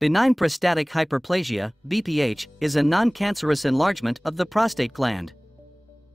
Benign prostatic hyperplasia, BPH, is a non-cancerous enlargement of the prostate gland.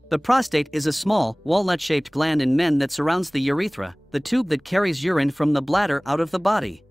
The prostate is a small, walnut-shaped gland in men that surrounds the urethra, the tube that carries urine from the bladder out of the body.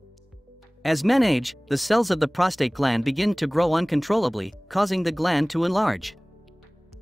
As men age, the cells of the prostate gland begin to grow uncontrollably, causing the gland to enlarge.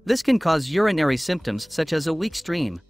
This can cause urinary symptoms such as a weak stream,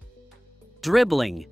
dribbling,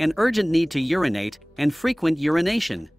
an urgent need to urinate, and frequent urination.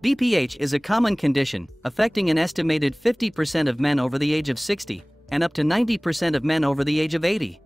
BPH is a common condition, affecting an estimated 50% of men over the age of 60 and up to 90% of men over the age of 80.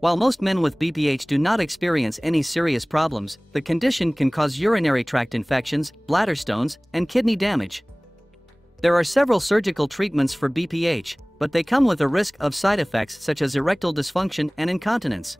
While most men with BPH do not experience any serious problems, the condition can cause urinary tract infections, bladder stones, and kidney damage. There are several surgical treatments for BPH, but they come with a risk of side effects such as erectile dysfunction and incontinence.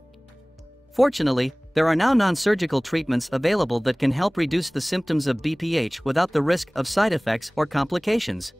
Fortunately, there are now non-surgical treatments available that can help reduce the symptoms of BPH without the risk of side effects or complications.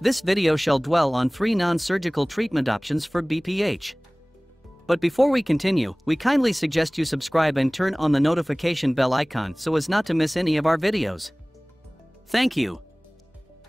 This video shall dwell on three non-surgical treatment options for BPH. But before we continue, we kindly suggest you subscribe and turn on the notification bell icon so as not to miss any of our videos. Thank you.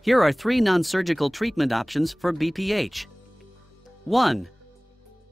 Here are three non-surgical treatment options for BPH. 1.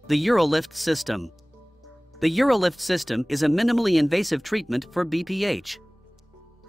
The Urolift System the Urolift system is a minimally invasive treatment for BPH.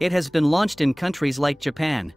It has been launched in countries like Japan,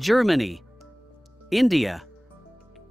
Germany, India,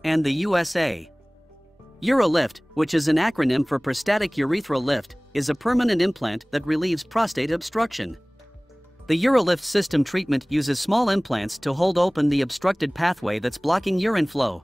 and the USA. Urolift, which is an acronym for prostatic urethral lift, is a permanent implant that relieves prostate obstruction. The Urolift system treatment uses small implants to hold open the obstructed pathway that's blocking urine flow.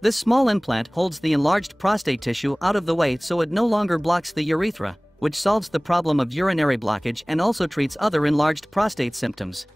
This small implant holds the enlarged prostate tissue out of the way so it no longer blocks the urethra, which solves the problem of urinary blockage and also treats other enlarged prostate symptoms.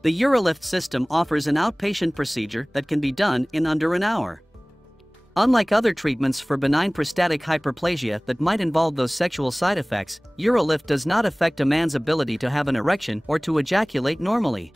The Urolift system offers an outpatient procedure that can be done in under an hour. Unlike other treatments for benign prostatic hyperplasia that might involve those sexual side effects, Urolift does not affect a man's ability to have an erection or to ejaculate normally.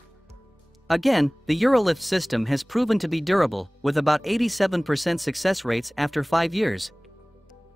Again, the Urolift system has proven to be durable, with about 87% success rates after 5 years.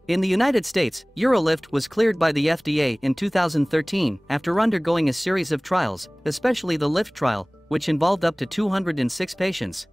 In the United States, Urolift was cleared by the FDA in 2013 after undergoing a series of trials, especially the LIFT trial, which involved up to 206 patients.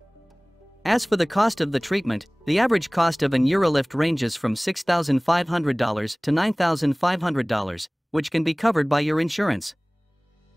As for the cost of the treatment, the average cost of an Urolift ranges from $6,500 to $9,500, which can be covered by your insurance.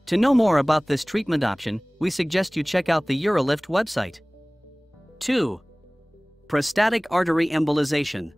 To know more about this treatment option, we suggest you check out the Urolift website. 2. Prostatic artery embolization.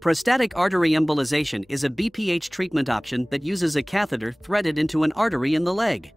Prostatic artery embolization is a BPH treatment option that uses a catheter threaded into an artery in the leg.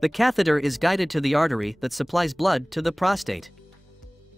The catheter is guided to the artery that supplies blood to the prostate.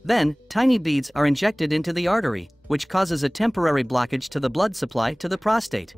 Then, tiny beads are injected into the artery, which causes a temporary blockage to the blood supply to the prostate.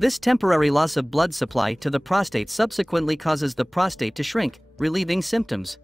This temporary loss of blood supply to the prostate subsequently causes the prostate to shrink, relieving symptoms.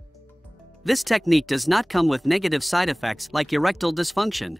This technique does not come with negative side effects like erectile dysfunction.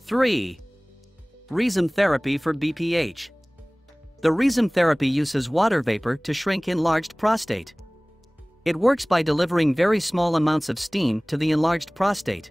3. Rezum therapy for BPH. The Rezum therapy uses water vapor to shrink enlarged prostate. It works by delivering very small amounts of steam to the enlarged prostate.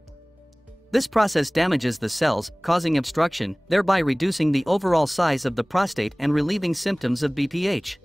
This process damages the cells, causing obstruction, thereby reducing the overall size of the prostate and relieving symptoms of BPH.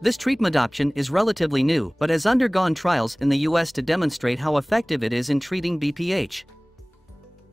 This treatment option is relatively new but has undergone trials in the US to demonstrate how effective it is in treating BPH.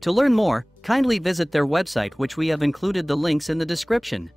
To learn more, kindly visit their website which we have included the links in the description.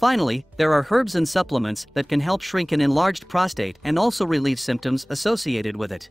Finally, there are herbs and supplements that can help shrink an enlarged prostate and also relieve symptoms associated with it.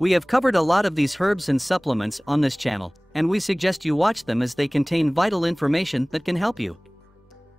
We have covered a lot of these herbs and supplements on this channel, and we suggest you watch them as they contain vital information that can help you.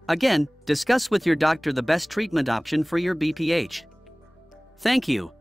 Again, discuss with your doctor the best treatment option for your BPH. Thank you.